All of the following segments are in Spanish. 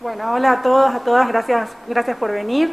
Bueno, hola a todos, a todas, gracias, gracias por venir.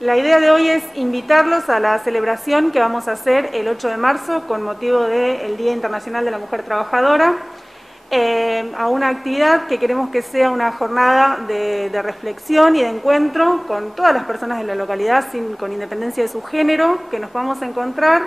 La idea de hoy es invitarlos a la celebración que vamos a hacer el 8 de marzo con motivo del Día Internacional de la Mujer Trabajadora, eh, a una actividad que queremos que sea una jornada de, reflexión y de encuentro con todas las personas de la localidad, sin, con independencia de su género, que nos vamos a encontrar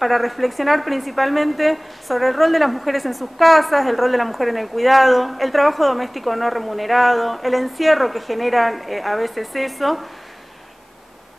para reflexionar principalmente sobre el rol de las mujeres en sus casas, el rol de la mujer en el cuidado, el trabajo doméstico no remunerado, el encierro que generan eh, a veces eso.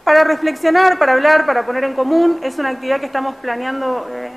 Para reflexionar, para hablar, para poner en común, es una actividad que estamos planeando eh,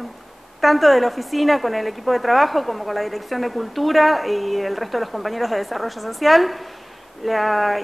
tanto de la oficina con el equipo de trabajo como con la Dirección de Cultura y el resto de los compañeros de Desarrollo Social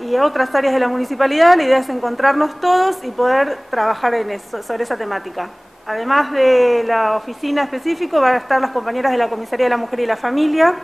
y otras áreas de la municipalidad. La idea es encontrarnos todos y poder trabajar en eso, sobre esa temática. Además de la oficina específica, van a estar las compañeras de la Comisaría de la Mujer y la Familia,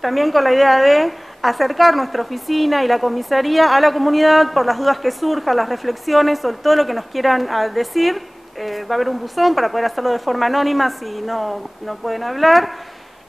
también con la idea de acercar nuestra oficina y la comisaría a la comunidad por las dudas que surjan, las reflexiones o todo lo que nos quieran ah, decir. Eh, va a haber un buzón para poder hacerlo de forma anónima si no, pueden hablar.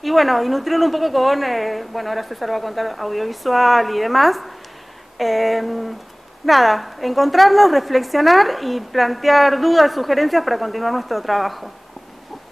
Y bueno, y nutrirlo un poco con, eh, bueno, ahora César va a contar audiovisual y demás. Em, nada, encontrarnos, reflexionar y plantear dudas, sugerencias para continuar nuestro trabajo.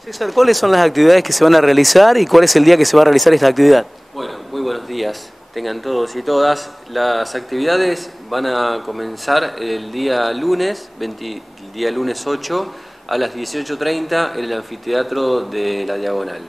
César, ¿cuáles son las actividades que se van a realizar y cuál es el día que se va a realizar esta actividad? Bueno, muy buenos días. Tengan todos y todas. Las actividades van a comenzar el día lunes, el día lunes 8, a las 18.30 en el anfiteatro de la Diagonal.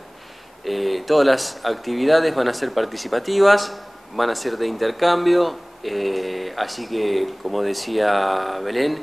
Eh, todas las actividades van a ser participativas, van a ser de intercambio, eh, así que, como decía Belén,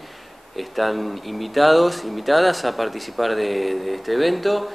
están invitados, invitadas a participar de, este evento.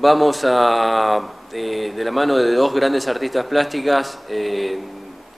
Vamos a, eh, de la mano de dos grandes artistas plásticas, eh,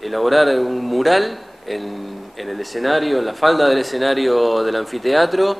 elaborar un mural en, en, el escenario, en la falda del escenario del anfiteatro,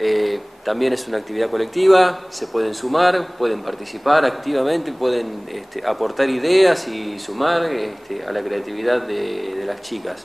eh, también es una actividad colectiva, se pueden sumar, pueden participar activamente, pueden este, aportar ideas y sumar este, a la creatividad de, las chicas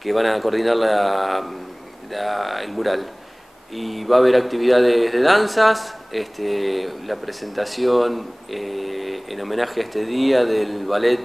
que van a coordinar el mural. Y va a haber actividades de danzas, este, la presentación eh, en homenaje a este día del ballet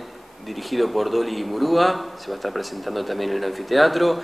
dirigido por Dolly Murúa, se va a estar presentando también en el anfiteatro,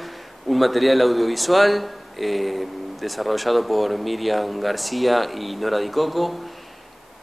un material audiovisual, eh, desarrollado por Miriam García y Nora Di Coco.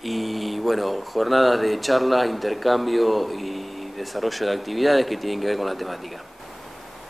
Y bueno, jornadas de charla, intercambio y desarrollo de actividades que tienen que ver con la temática.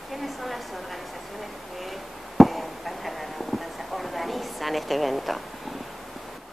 ¿Quiénes son las organizaciones que eh, organizan este evento?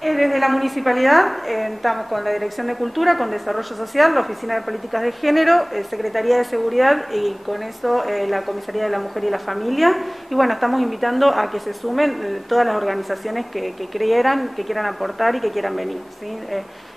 Desde la municipalidad eh, estamos con la Dirección de Cultura, con Desarrollo Social, la Oficina de Políticas de Género, eh, Secretaría de Seguridad y con eso eh, la Comisaría de la Mujer y la Familia. Y bueno, estamos invitando a que se sumen todas las organizaciones que, que, creyeran, que quieran aportar y que quieran venir.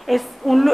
Es,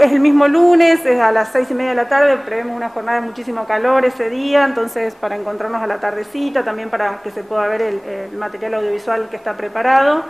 es, el mismo lunes, es a las seis y media de la tarde, prevemos una jornada de muchísimo calor ese día, entonces para encontrarnos a la tardecita, también para que se pueda ver el, el material audiovisual que está preparado.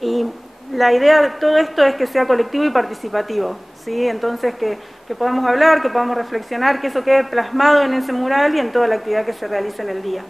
Y la idea de todo esto es que sea colectivo y participativo, ¿sí? entonces que, podamos hablar, que podamos reflexionar, que eso quede plasmado en ese mural y en toda la actividad que se realice en el día.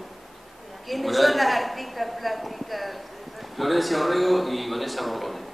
¿Quiénes son las artistas plásticas? Florencia Orrego y Vanessa Morrone.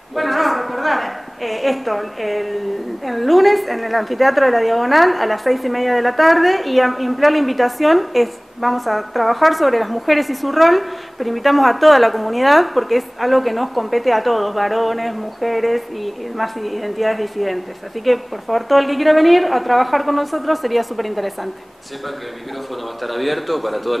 Bueno, no, recordar eh, esto, el, lunes en el anfiteatro de la Diagonal a las seis y media de la tarde y, emplear la invitación es, vamos a trabajar sobre las mujeres y su rol, pero invitamos a toda la comunidad porque es algo que nos compete a todos, varones, mujeres y, más identidades disidentes. Así que, por favor, todo el que quiera venir a trabajar con nosotros sería súper interesante. Sepan que el micrófono va a estar abierto para todas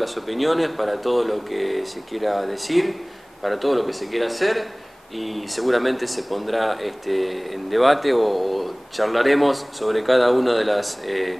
las opiniones, para todo lo que se quiera decir, para todo lo que se quiera hacer y seguramente se pondrá este, en debate o, charlaremos sobre cada una de las eh,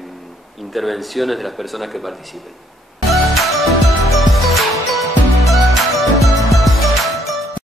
intervenciones de las personas que participen.